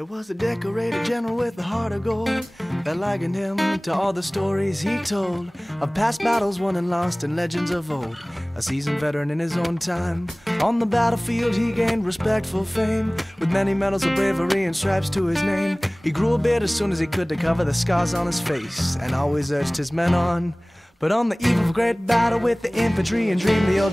There was a decorated general with a heart of gold that likened him to all the stories he told of past battles won and lost and legends of old. A seasoned veteran in his own time. On the battlefield, he gained respectful fame with many medals of bravery and stripes to his name. He grew a beard as soon as he could to cover the scars on his face and always urged his men on. But on the eve of a great battle with the infantry and dream, the old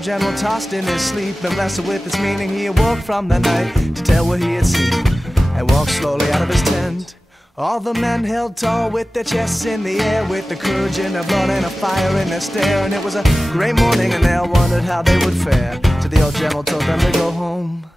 general tossed in his sleep and wrestled with its meaning. He awoke from the night to tell what he had seen and walked slowly out of his tent. All the men held tall with their chests in the air, with the courage in their blood and a fire in their stare. And it was a great morning, and they all wondered how they would fare. So the old general told them to go home.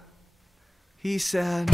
He said,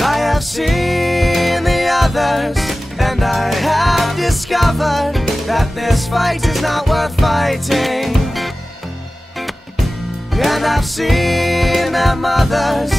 I have seen the others, and I have discovered that this fight is not worth fighting. And I've seen their mothers,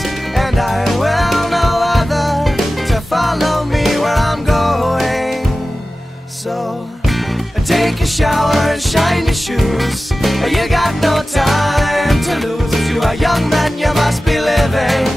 shoes. You got no time to lose. If you are young, then you must be living.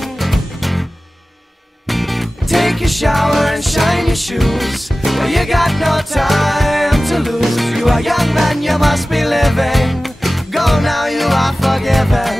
Take your shower and shine your shoes. You got no time to lose. If you are young, then you must be living. Go now, you are forgiven.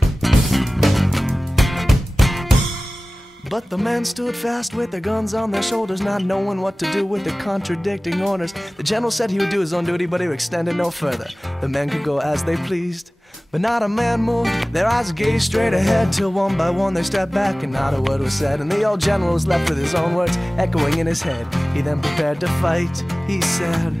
Men stood fast with their guns on their shoulders, not knowing what to do with the contradicting orders. The general said he would do his own duty, but he extended no further. The men could go as they pleased. But not a man moved, their eyes gazed straight ahead till one by one they stepped back and not a word was said. And the old general was left with his own words echoing in his head. He then prepared to fight. He said,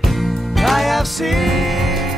I have seen.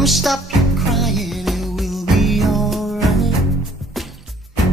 Come stop crying, it will be alright.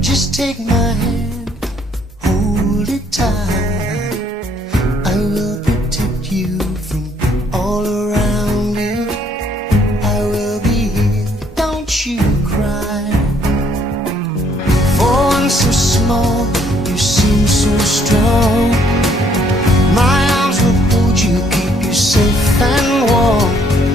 Just take my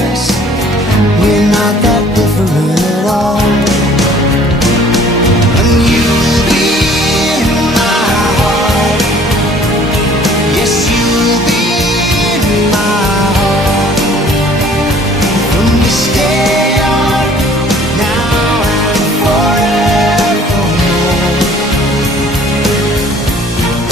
inside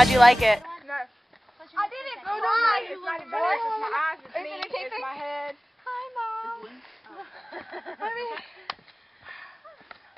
How'd you like it? I didn't cry. It's not even voice, it's my eyes, it's me, it's my head. Hi, Mom. Mommy.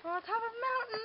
We're on top of a mountain.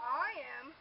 I am.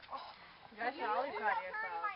That's all you got yourself.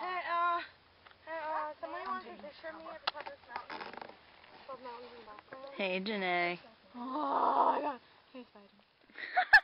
Hey, uh, hey, uh, somebody wants to picture me at the top of this mountain. Twelve mountains in the background. Hey, Janae. Oh, I got. Hey, Spider.